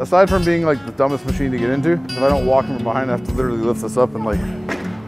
Aside from being like the dumbest machine to get into, if I don't walk in from behind, I have to literally lift this up and like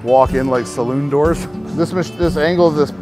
walk in like saloon doors. This this angle of this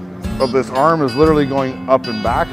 of this arm is literally going up and back.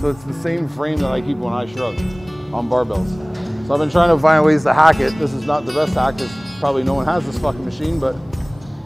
So it's the same frame that I keep when I shrug on barbells. So I've been trying to find ways to hack it. This is not the best hack because probably no one has this fucking machine, but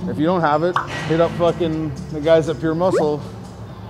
if you don't have it, hit up fucking the guys at Pure Muscle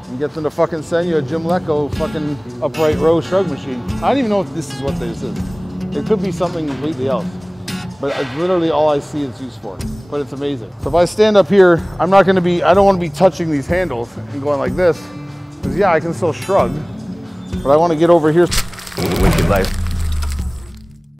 and get them to fucking send you a Gymleco fucking upright row shrug machine. I don't even know if this is what this is. It could be something completely else, but it's literally all I see it's used for, but it's amazing. So if I stand up here, I'm not gonna be, I don't wanna be touching these handles and going like this, because yeah, I can still shrug, but I wanna get over here. Wycked life.